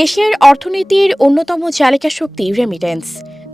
দেশের অর্থনীতির অন্যতম চালিকা শক্তি রেমিটেন্স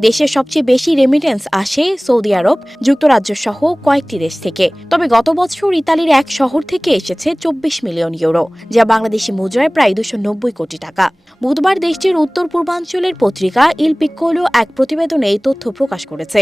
দেশের সবচেয়ে বেশি রেমিটেন্স আসে সৌদি আরব, যুক্তরাজ্য সহ কয়েকটি দেশ থেকে। তবে গত বছর ইতালির এক শহর থেকে এসেছে চব্বিশ মিলিয়ন ইউরো, যা বাংলাদেশি মুদ্রায় প্রায় দুশো নব্বই কোটি টাকা। বুধবার দেশটির উত্তর পূর্বাঞ্চলের পত্রিকা ইল পিক্কোলো এক প্রতিবেদনে এই তথ্য প্রকাশ করেছে।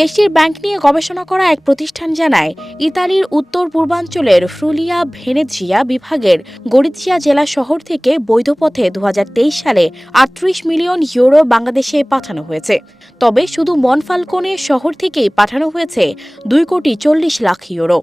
দেশটির ব্যাংক নিয়ে গবেষণা করা এক প্রতিষ্ঠান জানায়, ইতালির উত্তর পূর্বাঞ্চলের ফ্রুলিয়া ভেনেজিয়া বিভাগের গরিজিয়া জেলা শহর থেকে বৈধ পথে দু হাজার তেইশ সালে আটত্রিশ মিলিয়ন ইউরো বাংলাদেশে পাঠানো হয়েছে। তবে শুধু মনফালকোনে শহর থেকেই পাঠানো হয়েছে দুই কোটি চল্লিশ লাখ ইউরো।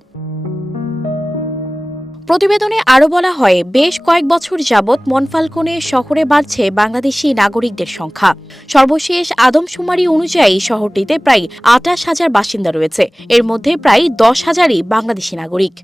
প্রতিবেদনে আরও বলা হয়, বেশ কয়েক বছর যাবৎ মনফালকোনে শহরে বাড়ছে বাংলাদেশি নাগরিকদের সংখ্যা। সর্বশেষ আদমশুমারি অনুযায়ী শহরটিতে প্রায় আটাশ হাজার বাসিন্দা রয়েছে। এর মধ্যে প্রায় দশ হাজারই বাংলাদেশি নাগরিক।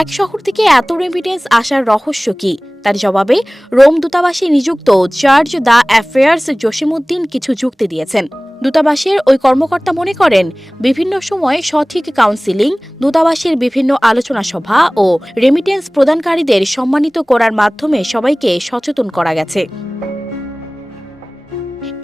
এক শহর থেকে এত রেমিটেন্স আসার রহস্য কি? তার জবাবে রোম দূতাবাসে নিযুক্ত চার্জ দ্য অ্যাফেয়ার্স জসিমুদ্দিন কিছু যুক্তি দিয়েছেন। দূতাবাসের ওই কর্মকর্তা মনে করেন, বিভিন্ন সময়ে সঠিক কাউন্সিলিং দূতাবাসের বিভিন্ন আলোচনা সভা ও রেমিটেন্স প্রদানকারীদের সম্মানিত করার মাধ্যমে সবাইকে সচেতন করা গেছে।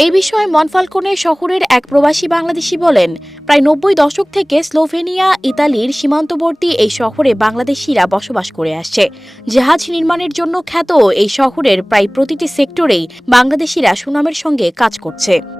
এই বিষয়ে মনফালকোনে শহরের এক প্রবাসী বাংলাদেশি বলেন, প্রায় নব্বই দশক থেকে স্লোভেনিয়া, ইতালির সীমান্তবর্তী এই শহরে বাংলাদেশিরা বসবাস করে আসছে। জাহাজ নির্মাণের জন্য খ্যাত এই শহরের প্রায় প্রতিটি সেক্টরেই বাংলাদেশিরা সুনামের সঙ্গে কাজ করছে।